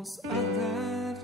Debemos adorar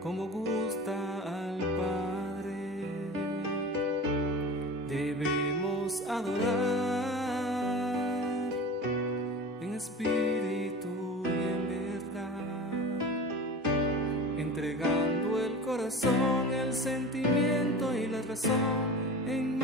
como gusta al Padre. Debemos adorar en espíritu y en verdad, entregando el corazón, el sentimiento y la razón en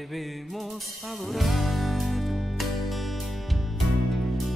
debemos adorar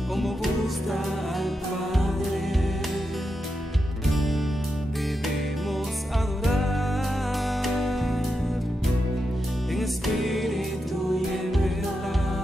como gusta al Padre. Debemos adorar en espíritu y en verdad,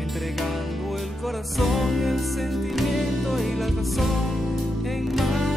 entregando el corazón, el sentimiento y la razón en manos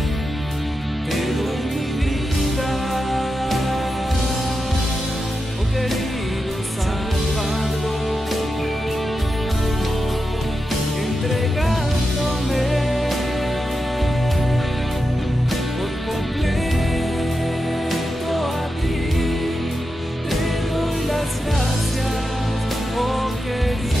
我给你。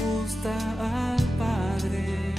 gusta al Padre,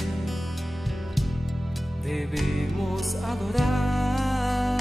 debemos adorar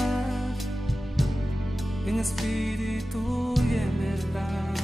en espíritu y en verdad,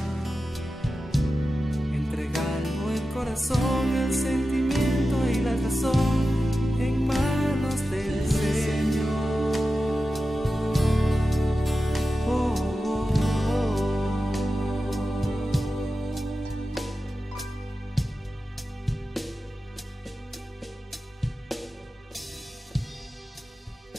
entregando el corazón, el sentimiento y la razón.